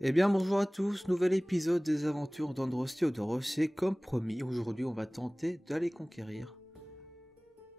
Eh bien bonjour à tous, nouvel épisode des aventures d'Andros Theodoros et comme promis, aujourd'hui on va tenter d'aller conquérir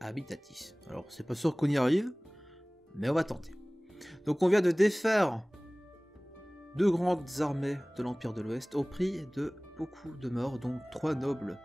Habitatis. Alors c'est pas sûr qu'on y arrive, mais on va tenter. Donc on vient de défaire deux grandes armées de l'Empire de l'Ouest au prix de beaucoup de morts, dont trois nobles.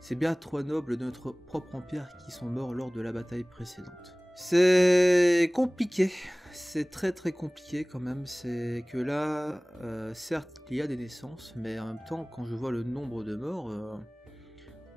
C'est bien trois nobles de notre propre empire qui sont morts lors de la bataille précédente. C'est compliqué, c'est très très compliqué quand même. C'est que là, euh, certes, il y a des naissances, mais en même temps, quand je vois le nombre de morts, euh,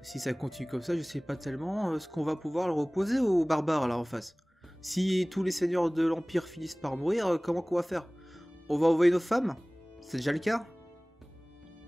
si ça continue comme ça, je sais pas tellement euh, ce qu'on va pouvoir le reposer aux barbares là en face. Si tous les seigneurs de l'Empire finissent par mourir, comment qu'on va faire? On va envoyer nos femmes? C'est déjà le cas?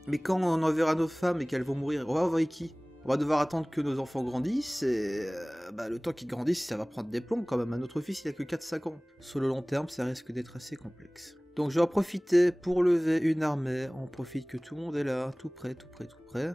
Mais quand on enverra nos femmes et qu'elles vont mourir, on va envoyer qui? On va devoir attendre que nos enfants grandissent, et euh, bah, le temps qu'ils grandissent, ça va prendre des plombs quand même. Un autre fils, il a que 4-5 ans. Sur le long terme, ça risque d'être assez complexe. Donc je vais en profiter pour lever une armée. On profite que tout le monde est là, tout près, tout près, tout près.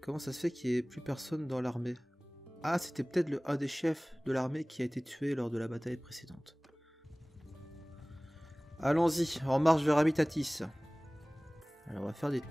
Comment ça se fait qu'il n'y ait plus personne dans l'armée? Ah, c'était peut-être le un des chefs de l'armée qui a été tué lors de la bataille précédente. Allons-y, en marche vers Amitatis. Alors on va faire des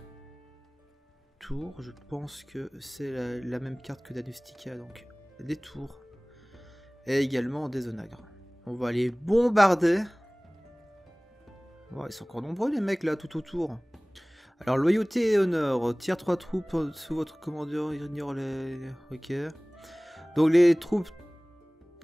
Je pense que c'est la, même carte que Danustica, donc des tours. Et également des onagres. On va aller bombarder. ils sont encore nombreux les mecs là tout autour. Alors loyauté et honneur. Tiers 3 troupes sous votre commandeur. Ignore les... Ok. Donc les troupes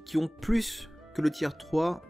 qui ont plus que le tiers 3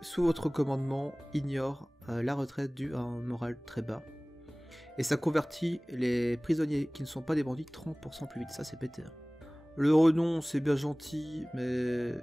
sous votre commandement ignorent euh, la retraite due à un moral très bas. Et ça convertit les prisonniers qui ne sont pas des bandits 30% plus vite. Ça, c'est pété. Hein. Le renom, c'est bien gentil, mais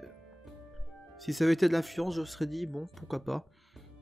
si ça avait été de l'influence, je serais dit, bon, pourquoi pas.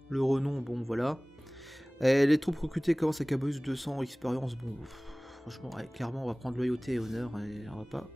Le renom, bon, voilà. Les troupes recrutées commencent à cabose 200 expérience. Bon, franchement, clairement, on va prendre loyauté et honneur et on va pas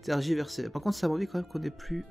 tergiverser. Par contre, ça m'a dit quand même qu'on n'ait plus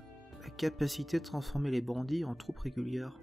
la capacité de transformer les bandits en troupes régulières.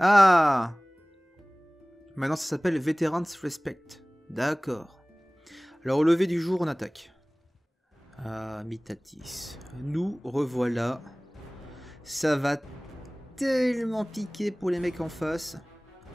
Ah Maintenant, ça s'appelle Veterans Respect. D'accord. Alors, au lever du jour, on attaque. Ah, Mitatis. Nous revoilà. Ça va tellement piquer pour les mecs en face.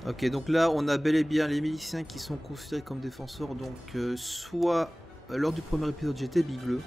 Ok, donc là, on a bel et bien les miliciens qui sont considérés comme défenseurs. Donc, euh, soit euh, lors du premier épisode, j'étais bigleux,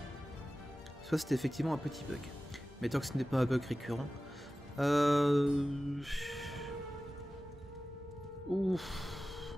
soit c'était effectivement un petit bug. Mais tant que ce n'est pas un bug récurrent. Euh... Ouf.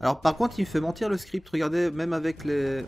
Alors par contre il me fait mentir le script, regardez même avec les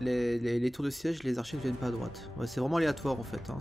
les, tours de siège, les archers ne viennent pas à droite. c'est vraiment aléatoire en fait. Hein.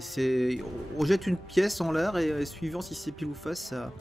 C'est, on jette une pièce en l'air et, suivant si c'est pile ou face, ça,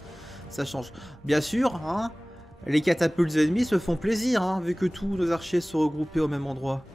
ça change. Bien sûr, hein, les catapultes ennemis se font plaisir, hein, vu que tous nos archers sont regroupés au même endroit.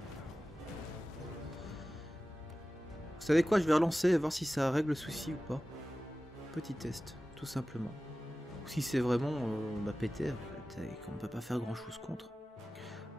Savez quoi, je vais relancer et voir si ça règle le souci ou pas. Petit test, tout simplement. Si c'est vraiment euh, bah, pété, en fait, et qu'on ne peut pas faire grand chose contre.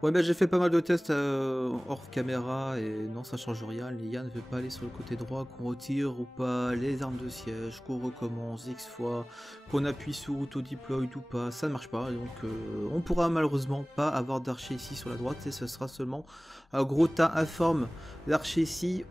Ouais, bah j'ai fait pas mal de tests euh, hors caméra et non, ça change rien. L'IA ne veut pas aller sur le côté droit, qu'on retire ou pas les armes de siège, qu'on recommence X fois, qu'on appuie sur auto-deploy ou pas, ça ne marche pas. Donc euh, on pourra malheureusement pas avoir d'archer ici sur la droite et ce sera seulement un gros tas informe d'archer ici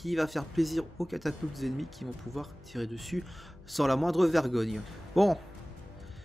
qui va faire plaisir aux catapultes ennemis qui vont pouvoir tirer dessus sans la moindre vergogne. Bon,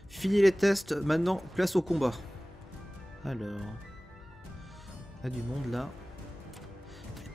fini les tests, maintenant place au combat. Alors, a du monde là.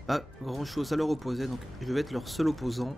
Pas grand chose à leur opposer, donc je vais être leur seul opposant.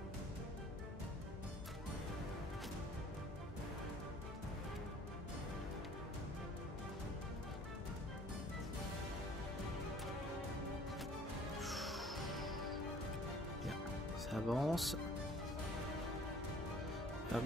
Avance.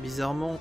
Bizarrement,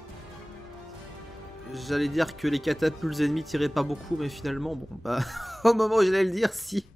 j'allais dire que les catapultes ennemis tiraient pas beaucoup, mais finalement, bon, bah, au moment où j'allais le dire, si,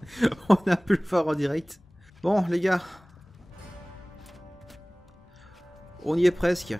on a pu le faire en direct. Bon, les gars, on y est presque.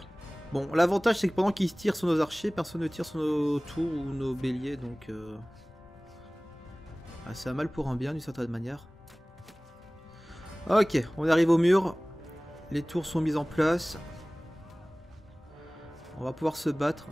Bon, l'avantage c'est que pendant qu'ils tirent sur nos archers, personne ne tire sur nos tours ou nos béliers, donc... Euh... Ah, mal pour un bien d'une certaine manière. Ok, on arrive au mur. Les tours sont mises en place. On va pouvoir se battre.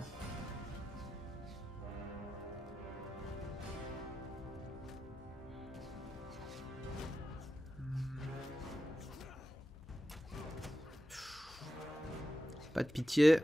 Pas de pitié.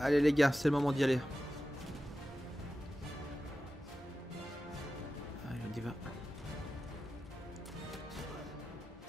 Allez les gars, c'est le moment d'y aller.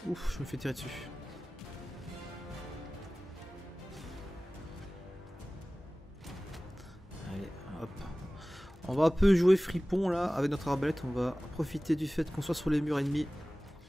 Ouf, je me fais tirer dessus. Allez, hop. On va un peu jouer fripon là, avec notre arbalète, on va profiter du fait qu'on soit sur les murs ennemis,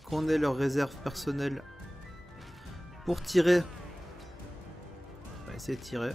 qu'on ait leur réserve personnelle pour tirer. On va essayer de tirer.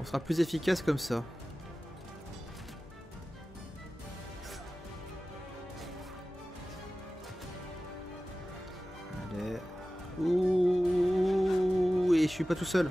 On sera plus efficace comme ça. Je suis pas tout seul.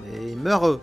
Mais meurt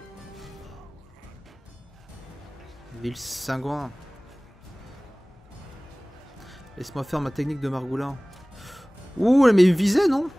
Ville Singouin. Laisse-moi faire ma technique de Margoulin. Ouh, mais il visait, non?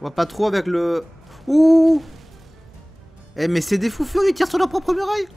On va pas trop avec le... Ouh Eh, mais c'est des fous furieux, ils tirent sur leur propre muraille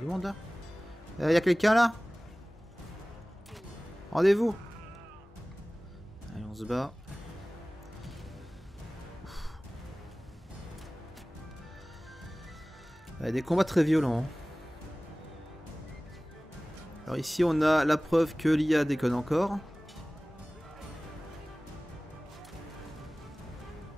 du monde là Il y a quelqu'un là? Rendez-vous Allez, on se bat. Des combats très violents. hein. Alors ici on a la preuve que l'IA déconne encore.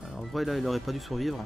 Ouais, en vrai là il aurait pas dû survivre.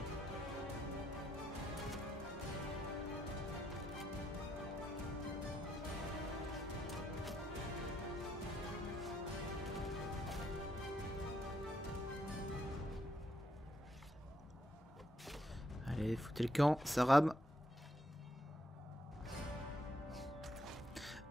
Le camp, ça rame.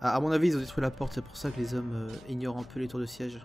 Ah, à mon avis, ils ont détruit la porte, c'est pour ça que les hommes euh, ignorent un peu les tours de siège.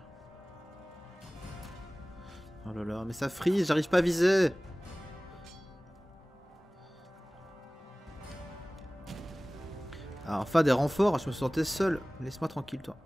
Oh là là, mais ça frise, j'arrive pas à viser Ah, enfin des renforts, je me sentais seul. Laisse-moi tranquille, toi.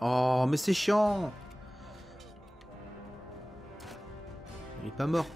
Oh, mais c'est chiant Il est pas mort.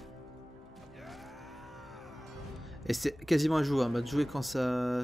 Et c'est quasiment injouable hein, jouer quand ça...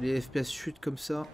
Les FPS chutent comme ça.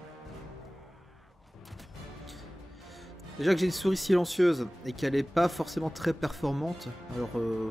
Déjà que j'ai une souris silencieuse et qu'elle est pas forcément très performante. Alors... Euh...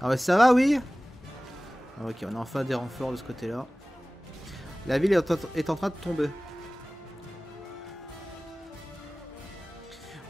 Ah ouais ça va oui? Ah, Ok on a enfin des renforts de ce côté là. La ville est en train de tomber.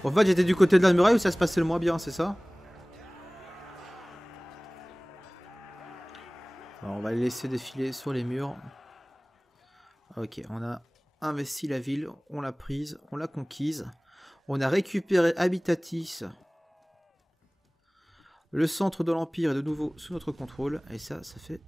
En fait j'étais du côté de la muraille où ça se passait le moins bien c'est ça? Va les laisser défiler sur les murs. Ok, on a investi la ville, on l'a prise, on l'a conquise. On a récupéré Habitatis. Le centre de l'Empire est de nouveau sous notre contrôle. Et ça, ça fait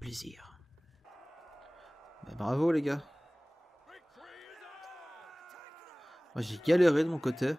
plaisir. Bah, bravo les gars. J'ai galéré de mon côté.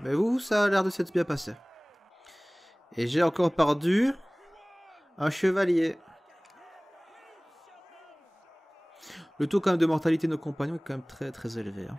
Mais vous, ça a l'air de s'être bien passé. Et j'ai encore perdu un chevalier. Le taux quand même de mortalité de nos compagnons est quand même très très élevé. Hein.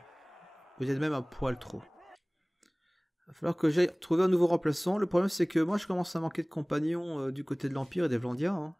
Peut-être même un poil trop. Il va falloir que j'aille trouver un nouveau remplaçant. Le problème c'est que moi je commence à manquer de compagnons euh, du côté de l'Empire et des Vlandia. Hein.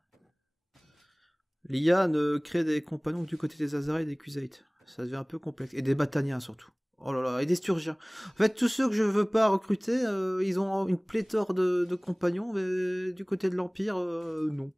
L'IA ne crée des compagnons du côté des Azarais et des Kuzaït. Ça devient un peu complexe. Et des Bataniens surtout. Oh là là, et des Sturgiens. En fait, tous ceux que je veux pas recruter, euh, ils ont une pléthore de, de compagnons, mais du côté de l'Empire, euh, non.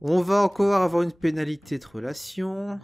On va encore avoir une pénalité de relation.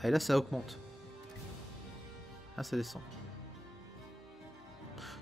Ah, et là, ça augmente. Ah, ça descend.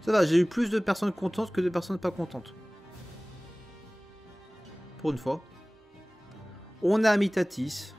Ça va, j'ai eu plus de personnes contentes que de personnes pas contentes. Pour une fois. On a Amitatis.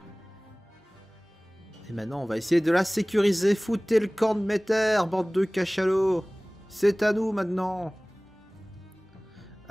Et maintenant, on va essayer de la sécuriser. Foutez le camp de Méter, bande de cachalots. C'est à nous maintenant.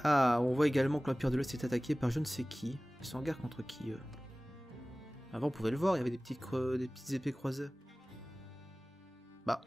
Ah, on voit également que l'Empire de l'Ouest est attaqué par je ne sais qui. Ils sont en guerre contre qui, eux? Avant, on pouvait le voir, il y avait des petites, des petites épées croisées. Bah.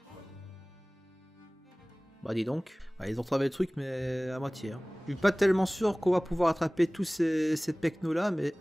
Bah dis donc. ils ont travaillé le truc, mais à moitié. Hein. Je suis pas tellement sûr qu'on va pouvoir attraper tous ces, ces là, mais...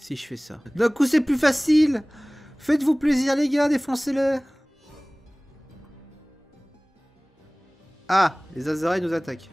Si je fais ça. D'un coup, c'est plus facile Faites-vous plaisir, les gars, défoncez-les Ah Les Azarai nous attaquent.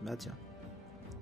Bah tiens.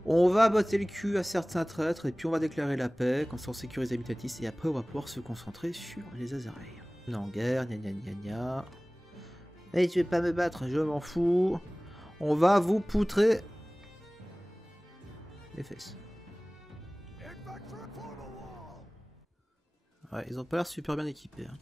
On va botter le cul à certains traîtres, et puis on va déclarer la paix, comme ça on sécurise Habitatis, et après on va pouvoir se concentrer sur les Azarai. On est en guerre, gna gna gna gna. Hey, tu veux pas me battre, je m'en fous. On va vous poutrer les fesses. Ouais, ils ont pas l'air super bien équipés. Hein.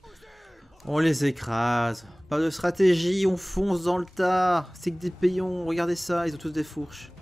On les écrase. Pas de stratégie, on fonce dans le tas. C'est que des payons, regardez ça, ils ont tous des fourches.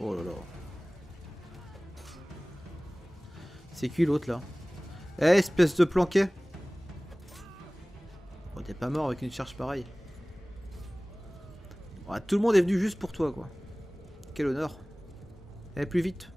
Oh là là. C'est qui l'autre là? Eh, espèce de planquet Oh, t'es pas mort avec une charge pareille. tout le monde est venu juste pour toi, quoi. Quel honneur. Allez, plus vite.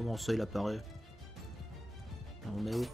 Comment ça, il apparaît On est où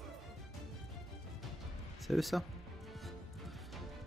C'est eux, ça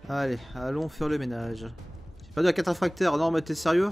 Allez, allons faire le ménage. J'ai pas de 4 infracteurs. Non, mais t'es sérieux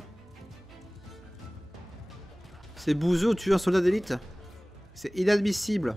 C'est Bouzou, tu es un soldat d'élite C'est inadmissible.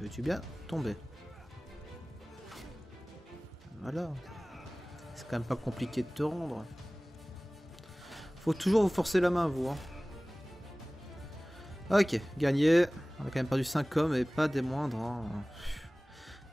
Veux-tu bien tomber Voilà. C'est quand même pas compliqué de te rendre. Faut toujours vous forcer la main, vous. Hein. Ok, gagné. On a quand même perdu 5 hommes et pas des moindres. Hein.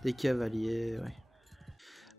Des cavaliers, ouais.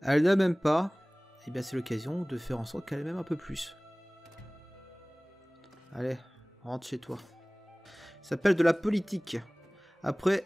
Elle n'a même pas. Et eh bien c'est l'occasion de faire en sorte qu'elle ait même un peu plus. Allez, rentre chez toi. Ça s'appelle de la politique. Après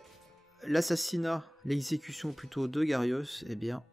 l'assassinat, l'exécution plutôt de Garios, eh bien,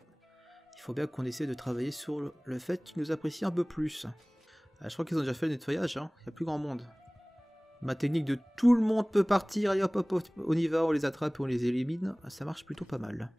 il faut bien qu'on essaie de travailler sur le, fait qu'il nous apprécie un peu plus. Ah, je crois qu'ils ont déjà fait le nettoyage, hein. il n'y a plus grand monde. Ma technique de tout le monde peut partir, et hop hop on y va, on les attrape et on les élimine, ça marche plutôt pas mal.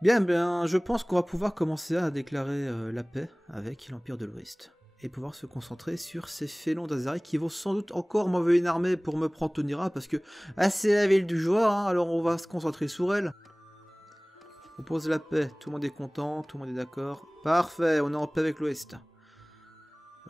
Bien, bien, je pense qu'on va pouvoir commencer à déclarer euh, la paix avec l'Empire de l'Ouest. Et pouvoir se concentrer sur ces félons d'Azari qui vont sans doute encore m'envoyer une armée pour me prendre Tonira parce que ah, c'est la ville du joueur, hein, alors on va se concentrer sur elle. On pose la paix, tout le monde est content, tout le monde est d'accord. Parfait, on est en paix avec l'Ouest.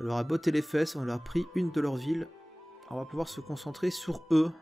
On leur a botté les fesses, on leur a pris une de leurs villes on va pouvoir se concentrer sur eux.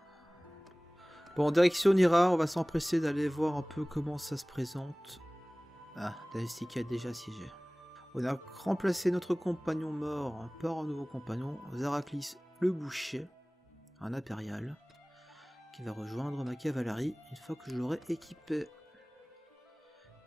Bon, direction Nira, on va s'empresser d'aller voir un peu comment ça se présente. Ah, Davistika est déjà siégé. On a remplacé notre compagnon mort par un nouveau compagnon, Zaraklis le boucher, un impérial, qui va rejoindre ma cavalerie une fois que je l'aurai équipé.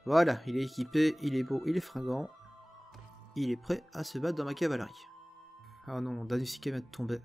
Voilà, il est équipé, il est beau, il est fringant. Il est prêt à se battre dans ma cavalerie. Ah non, Danusika vient de tomber.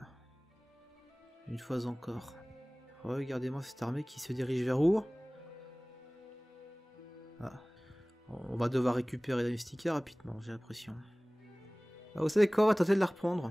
Une fois encore. Regardez-moi cette armée qui se dirige vers où? Ah. On va devoir récupérer mystique rapidement, j'ai l'impression. Ah, vous savez quoi? On va tenter de la reprendre.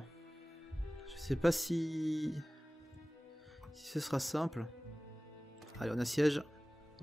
Je sais pas si... Si ce sera simple. Allez, on assiège.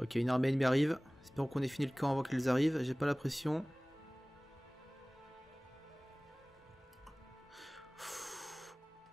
Ok, une armée ennemie arrive. Espérons qu'on ait fini le camp avant qu'elles arrivent. J'ai pas la pression.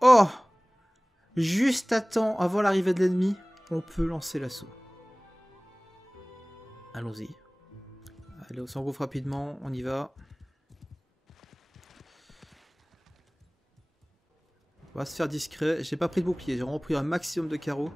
Oh Juste à temps, avant l'arrivée de l'ennemi, on peut lancer l'assaut. Allons-y. Allez, on s'engouffre rapidement, on y va. On va se faire discret. J'ai pas pris de bouclier, j'ai vraiment un maximum de carreaux.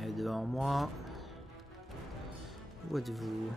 Allez, devant moi. Où êtes-vous?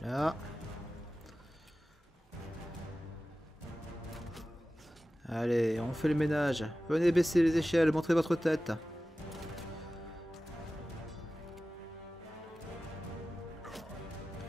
Voilà. Allez, on fait le ménage. Venez baisser les échelles, montrez votre tête.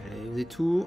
Allez, vous êtes tout.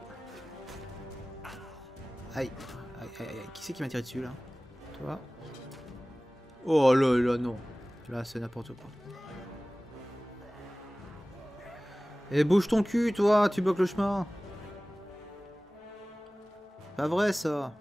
Aïe, aïe. Qui c'est qui m'a tiré dessus là? Toi? Oh là là, non. Là, c'est n'importe quoi. Et bouge ton cul, toi, tu bloques le chemin. Pas vrai, ça.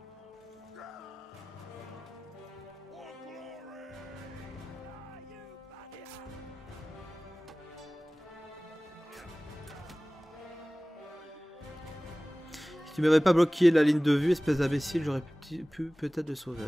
Si tu m'avais pas bloqué la ligne de vue, espèce d'imbécile, j'aurais pu, peut-être le sauver.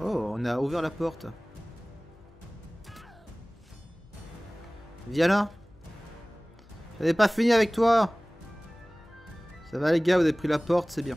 Oh, on a ouvert la porte. Viens là. J'avais pas fini avec toi. Ça va les gars, vous avez pris la porte, c'est bien.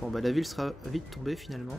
Bon bah la ville sera vite tombée finalement.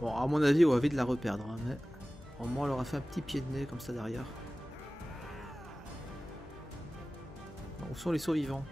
Bon à mon avis on va vite la reperdre, hein, mais au moins on leur a fait un petit pied de nez comme ça derrière. où sont les survivants?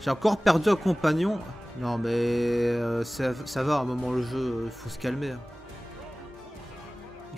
J'ai encore perdu un compagnon. Non mais euh, ça, va à un moment le jeu, il faut se calmer. Hein.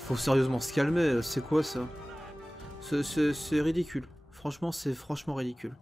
Faut sérieusement se calmer, c'est quoi ça C'est ridicule. Franchement, c'est franchement ridicule.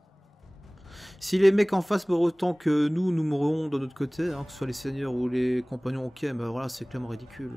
Si les mecs en face meurent autant que nous, nous mourrons de notre côté, hein, que ce soit les seigneurs ou les compagnons, ok, mais voilà, c'est clairement ridicule.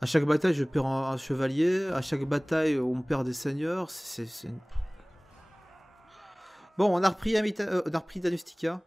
À chaque bataille, je perds un, chevalier. À chaque bataille, on perd des seigneurs. C'est... Bon, on a repris, euh, Danustica.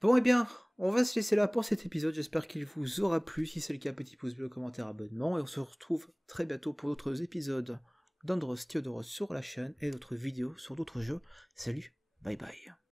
Bon, et eh bien, on va se laisser là pour cet épisode. J'espère qu'il vous aura plu. Si c'est le cas, petit pouce bleu, commentaire, abonnement. Et on se retrouve très bientôt pour d'autres épisodes d'Andros Theodoros sur la chaîne et d'autres vidéos sur d'autres jeux. Salut, bye bye.